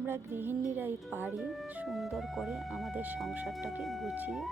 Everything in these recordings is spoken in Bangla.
আমরা গৃহিণীরাই পারি সুন্দর করে আমাদের সংসারটাকে গুছিয়ে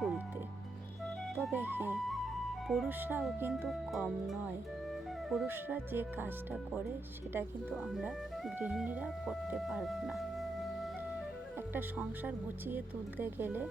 তুলতে। তবে হ্যাঁ পুরুষরাও কিন্তু কম নয়। পুরুষরা যে কাজটা করে, সেটা কিন্তু আমরা গৃহিণীরা করতে পারব না। একটা সংসার গুছিয়ে তুলতে গেলে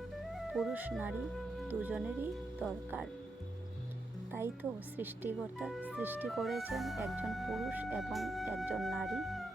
পুরুষ নারী দুজনেরই দরকার। তাই তো সৃষ্টিকর্তা সৃষ্টি করেছেন একজন পুরুষ এবং একজন নারী।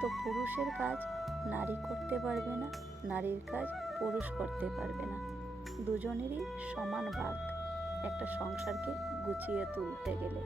তো পুরুষের কাজ নারী করতে পারবে না, নারীর কাজ পুরুষ করতে পারবে না। দুজনেরই সমান ভাগ, একটা সংসারকে গুছিয়ে তুলতে গেলে।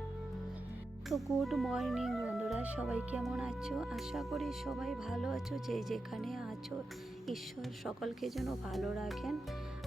তো গুড মর্নিং বন্ধুরা, সবাই কেমন আছো? আশা করি সবাই ভালো আছো, যে যেখানে আছো, ঈশ্বর সকলকে যেন ভালো রাখেন।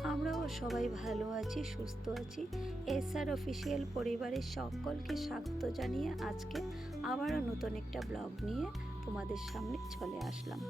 আমরাও সবাই ভালো আছি, সুস্থ আছি। এসআর অফিসিয়াল পরিবারের সকলকে স্বাগত জানিয়ে আজকে আবারও নতুন একটা ব্লগ নিয়ে তোমাদের সামনে চলে আসলাম।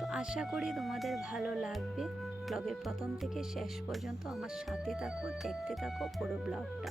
তো আশা করি তোমাদের ভালো লাগবে। ব্লগের প্রথম থেকে শেষ পর্যন্ত আমার সাথে থাকো, দেখতে থাকো পুরো ব্লগটা।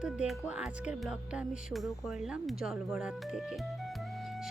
তো দেখো, আজকের ব্লগটা আমি শুরু করলাম জল ভরার থেকে।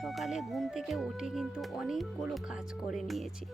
সকালে ঘুম থেকে উঠে কিন্তু অনেকগুলো কাজ করে নিয়েছি।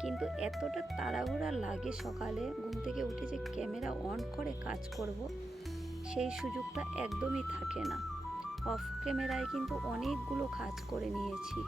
কিন্তু এতটা তাড়াহুড়া লাগে সকালে ঘুম থেকে উঠে যে ক্যামেরা অন করে কাজ করব, সেই সুযোগটা একদমই থাকে না। অফ ক্যামেরায় কিন্তু অনেকগুলো কাজ করে নিয়েছি।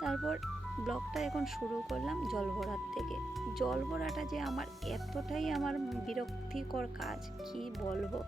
তারপর ব্লগটা এখন শুরু করলাম জল ভরার থেকে। জল ভরাটা যে আমার এতটাই আমার বিরক্তিকর কাজ, কি বলব?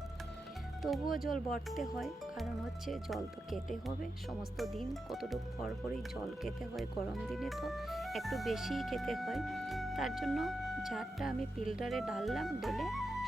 তবুও জল ভরতে হয়, কারণ হচ্ছে জল তো খেতে হবে। সমস্ত দিন কতটুকু পর পরই জল খেতে হয়, গরম দিনে তো একটু বেশিই খেতে হয়। তার জন্য ঝাড়টা আমি ফিল্টারে ডাললাম, ঢেলে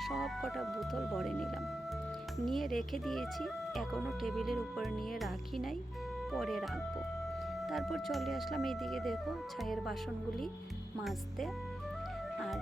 সব কটা বোতল ভরে নিলাম। নিয়ে রেখে দিয়েছি। এখনও টেবিলের উপর নিয়ে রাখি নাই, পরে রাখব। তারপর চলে আসলাম এইদিকে দেখো, ছায়ের বাসনগুলি মাজতে। আর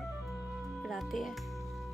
রাতে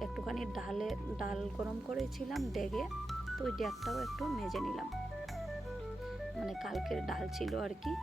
একটুখানি ডালে, ডাল গরম করেছিলাম ডেগে, তো ওই ডেকটাও একটু মেজে নিলাম। মানে কালকের ডাল ছিল আর কি।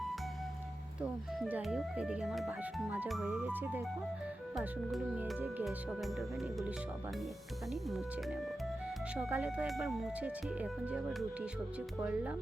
তো যাই হোক, এদিকে আমার বাসন মাজা হয়ে গেছে, দেখো। বাসনগুলো মেজে গ্যাস ওভেন টোভেন এগুলি সব আমি একটুখানি মুছে নেব। সকালে তো একবার মুছেছি, এখন যে আবার রুটি, সবজি করলাম,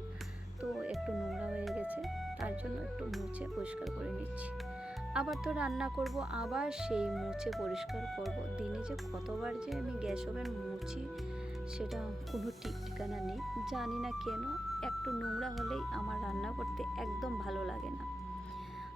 তো একটু নোংরা হয়ে গেছে, তার জন্য একটু মুছে পরিষ্কার করে নিচ্ছি। আবার তো রান্না করব, আবার সেই মুছে পরিষ্কার করব। দিনে যে কতবার যে আমি গ্যাস ওভেন মুছি, সেটা কোনো ঠিক ঠিকানা নেই। জানি না কেন, একটু নোংরা হলেই আমার রান্না করতে একদম ভালো লাগে না।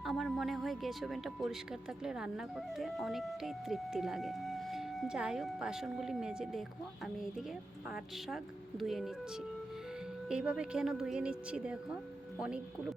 আমার মনে হয় গ্যাস ওভেনটা পরিষ্কার থাকলে রান্না করতে অনেকটাই তৃপ্তি লাগে। যাই হোক, বাসনগুলি মেজে দেখো, আমি এইদিকে পাট শাক ধুয়ে নিচ্ছি। এইভাবে কেন ধুয়ে নিচ্ছি দেখো, অনেকগুলো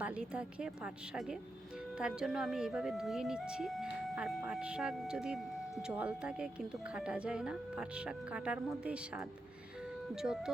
বালি থাকে পাট শাকে, তার জন্য আমি এইভাবে ধুয়ে নিচ্ছি। আর পাট শাক যদি জল থাকে কিন্তু কাটা যায় না, পাট শাক কাটার মধ্যেই স্বাদ। যত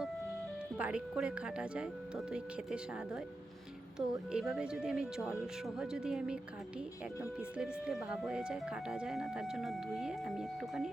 বারিক করে কাটা যায়, ততই খেতে স্বাদ হয়। তো এইভাবে যদি আমি জল সহ যদি আমি কাটি, একদম পিছলে পিছলে ভাব হয়ে যায়, কাটা যায় না, তার জন্য ধুয়ে আমি একটুখানি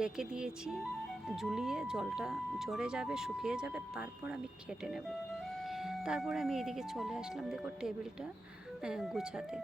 রেখে দিয়েছি, ঝুলিয়ে জলটা ঝরে যাবে, শুকিয়ে যাবে, তারপর আমি খেটে নেব। তারপরে আমি এদিকে চলে আসলাম, দেখো টেবিলটা গুছাতে।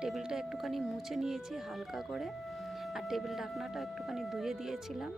টেবিলটা একটুখানি মুছে নিয়েছি হালকা করে, আর টেবিল ঢাকনাটা একটুখানি ধুয়ে দিয়েছিলাম।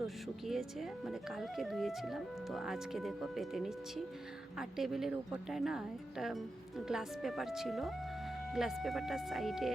তো শুকিয়েছে মানে কালকে ধুয়েছিলাম। তো আজকে দেখো পেতে নিচ্ছি। আর টেবিলের উপরটায় না একটা গ্লাস পেপার ছিল। গ্লাস পেপারটা সাইডে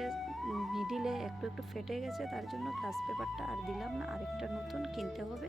মিডিলে একটু একটু ফেটে গেছে, তার জন্য গ্লাস পেপারটা আর দিলাম না, আরেকটা নতুন কিনতে হবে।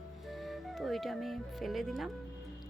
তো ওইটা আমি ফেলে দিলাম।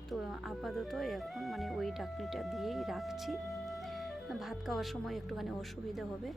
তো আপাতত এখন মানে ওই ডাকনিটা দিয়েই রাখছি। ভাত খাওয়ার সময় একটুখানি অসুবিধা হবে,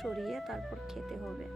সরিয়ে তারপর খেতে হবে।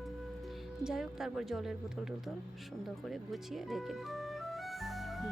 যাই হোক, তারপর জলের বোতল টোতল সুন্দর করে গুছিয়ে রেখে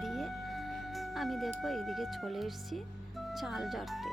দিয়ে আমি দেখো এইদিকে চলে এসেছি চাল ঝাড়তে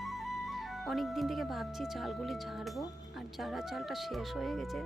অনেক দিন থেকে ভাবছি চালগুলি ঝাড়বো, আর ঝাড়া চালটা শেষ হয়ে গেছে,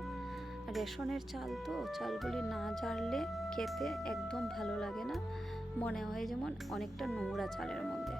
রেশনের চাল তো, চালগুলি না ঝাড়লে খেতে একদম ভালো লাগে না। মনে হয় যেমন অনেকটা নোংরা চালের মধ্যে।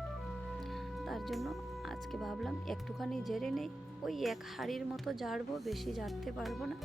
তার জন্য আজকে ভাবলাম একটুখানি জেরে নেই। ওই এক হাড়ির মতো ঝাড়বো, বেশি ঝাড়তে পারব না।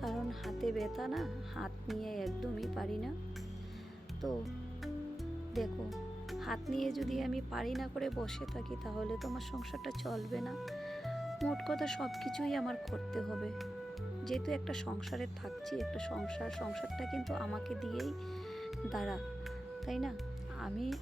কারণ হাতে ব্যথা না, হাত নিয়ে একদমই পারি না। তো দেখো, হাত নিয়ে যদি আমি পারি না করে বসে থাকি, তাহলে তো আমার সংসারটা চলবে না। মোট কথা সব কিছুই আমার করতে হবে। যেহেতু একটা সংসারে থাকছি, একটা সংসার, সংসারটা কিন্তু আমাকে দিয়েই দাঁড়া, তাই না? আমি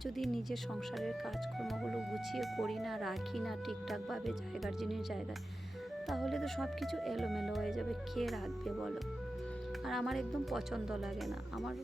যদি নিজের সংসারের কাজকর্মগুলো গুছিয়ে করি না, রাখি না ঠিকঠাকভাবে, জায়গার জিনিস জায়গায় তাহলে তো সব কিছু এলোমেলো হয়ে যাবে। কে রাখবে বলো? আর আমার একদম পছন্দ লাগে না। আমার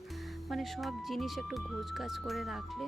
মানে সব জিনিস একটু গুছগাছ করে রাখলে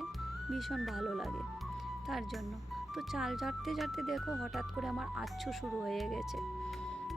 ভীষণ ভালো লাগে। তার জন্য। তো চাল ঝাড়তে ঝাড়তে দেখো হঠাৎ করে আমার আচ্ছু শুরু হয়ে গেছে।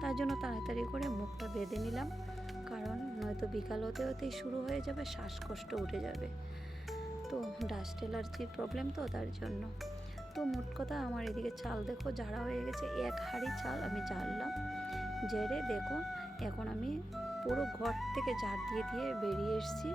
তার জন্য তাড়াতাড়ি করে মুখটা বেঁধে নিলাম। কারণ নয়তো বিকাল হতে হতেই শুরু হয়ে যাবে, শ্বাসকষ্ট উঠে যাবে। তো ডাস্ট অ্যালার্জির প্রবলেম তো তার জন্য। তো মোট কথা, আমার এদিকে চাল দেখো, ঝাড়া হয়ে গেছে। এক হাঁড়ি চাল আমি ঝাড়লাম, ঝেড়ে দেখো, এখন আমি পুরো ঘর থেকে ঝাড় দিয়ে দিয়ে বেরিয়ে এসেছি,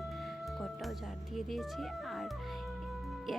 ঘরটাও ঝাড় দিয়ে দিয়েছি, আর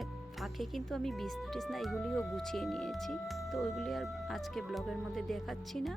এক ফাঁকে কিন্তু আমি বিছনা টিছনা এগুলিও গুছিয়ে নিয়েছি। তো ওইগুলি আর আজকে ব্লগের মধ্যে দেখাচ্ছি না।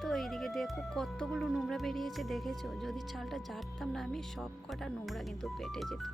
তো এইদিকে দেখো, কতগুলো নোংরা বেরিয়েছে, দেখেছ? যদি চালটা ঝাড়তাম না আমি সব কটা নোংরা কিন্তু পেটে যেত।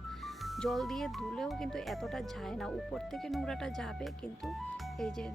জল দিয়ে ধুলেও কিন্তু এতটা যায় না। উপর থেকে নোংরাটা যাবে কিন্তু এই যে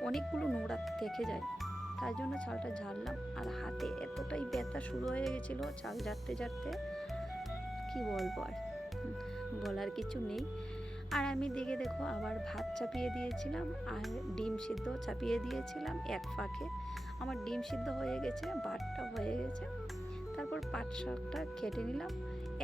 অনেকগুলো নোংরা থেকে যায়। তাই জন্য চালটা ঝাড়লাম আর হাতে এতটাই ব্যথা শুরু হয়ে গেছিল চাল ঝাড়তে ঝাড়তে, কি বলব আর? বলার কিছু নেই। আর আমি দিকে দেখো আবার ভাত চাপিয়ে দিয়েছিলাম আর ডিম সিদ্ধ চাপিয়ে দিয়েছিলাম এক ফাঁকে। আমার ডিম সিদ্ধ হয়ে গেছে ভাতটা হয়ে গেছে। তারপর পাট শাকটা কেটে নিলাম।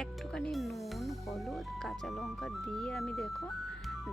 একটুখানি নুন, হলুদ, কাঁচা লঙ্কা দিয়ে আমি দেখো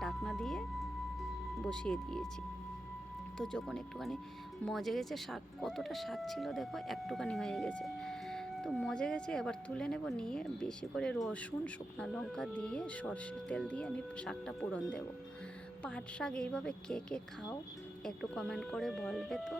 ডাকনা দিয়ে বসিয়ে দিয়েছি। তো যখন একটুখানি মজে গেছে শাক কতটা শাক ছিল দেখো, একটুখানি হয়ে গেছে। তো মজে গেছে, এবার তুলে নেব নিয়ে বেশি করে রসুন, শুকনো লঙ্কা দিয়ে সর্ষের তেল দিয়ে আমি শাকটা পূরণ দেব। পাট শাক এইভাবে কে কে খাও একটু কমেন্ট করে বলবে তো।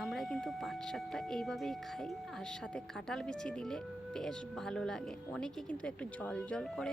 আমরা কিন্তু পাট শাকটা এইভাবেই খাই, আর সাথে কাঁঠাল বিচি দিলে বেশ ভালো লাগে। অনেকে কিন্তু একটু জল জল করে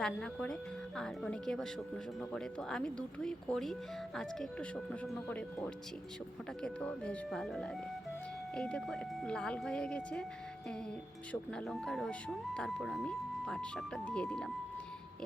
রান্না করে, আর অনেকে আবার শুকনো শুকনো করে। তো আমি দুটোই করি, আজকে একটু শুকনো শুকনো করে করছি। শুকনোটা খেতেও বেশ ভালো লাগে। এই দেখো লাল হয়ে গেছে শুকনা লঙ্কা, রসুন, তারপর আমি পাট শাকটা দিয়ে দিলাম।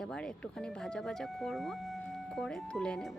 এবার একটুখানি ভাজা ভাজা করব, করে তুলে নেব।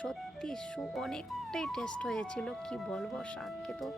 সত্যি সু অনেকটাই টেস্ট হয়েছিল, কি বলব? শাককে তো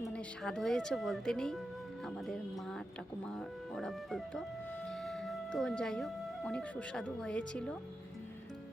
মানে স্বাদ হয়েছে বলতে নেই। আমাদের মা ঠাকুমা ওরা বলতো। তো যাই হোক, অনেক সুস্বাদু হয়েছিল।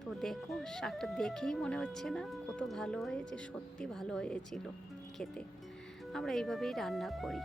তো দেখো, শাকটা দেখেই মনে হচ্ছে না কত ভালো হয়েছে, সত্যি ভালো হয়েছিল খেতে। আমরা এইভাবেই রান্না করি।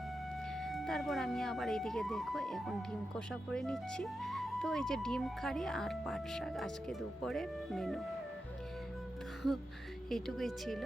তারপর আমি আবার এইদিকে দেখো, এখন ডিম কষা করে নিচ্ছি। তো এই যে ডিম কারি আর পাট শাক, আজকে দুপুরের মেনু তো এইটুকুই ছিল।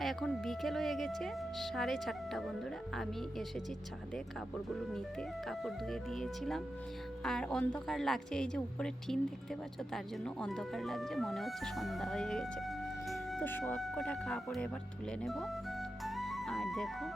এখন বিকেল হয়ে গেছে সাড়ে চারটা বন্ধুরা। আমি এসেছি ছাদে কাপড়গুলো নিতে, কাপড় ধুয়ে দিয়েছিলাম। আর অন্ধকার লাগছে, এই যে উপরে টিন দেখতে পাচ্ছ, তার জন্য অন্ধকার লাগছে, মনে হচ্ছে সন্ধ্যা হয়ে গেছে। তো সব কটা কাপড় এবার তুলে নেব। আর দেখো,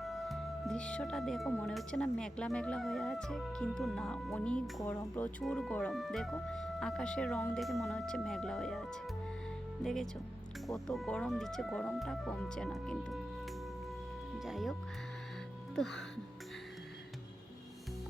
দৃশ্যটা দেখো, মনে হচ্ছে না মেঘলা মেঘলা হয়ে আছে, কিন্তু না অনেক গরম, প্রচুর গরম। দেখো, আকাশের রং দেখে মনে হচ্ছে মেঘলা হয়ে আছে। দেখেছ? কত গরম দিচ্ছে, গরমটা কমছে না কিন্তু। যাই হোক, তো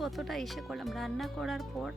কতটা এসে করলাম, রান্না করার পর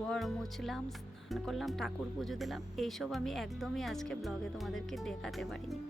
ঘর মুছলাম, স্নান করলাম, ঠাকুর পুজো দিলাম, এইসব আমি একদমই আজকে ব্লগে তোমাদেরকে দেখাতে পারিনি।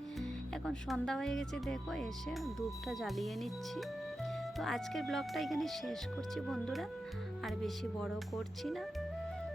এখন সন্ধ্যা হয়ে গেছে, দেখো এসে ধূপটা জ্বালিয়ে নিচ্ছি। তো আজকের ব্লগটা এখানে শেষ করছি বন্ধুরা, আর বেশি বড় করছি না।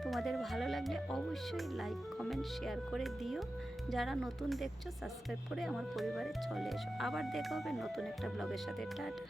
তোমাদের ভালো লাগলে অবশ্যই লাইক কমেন্ট শেয়ার করে দিও। যারা নতুন দেখছ সাবস্ক্রাইব করে আমার পরিবারে চলে এসো। আবার দেখা হবে নতুন একটা ব্লগের সাথে। টাটা।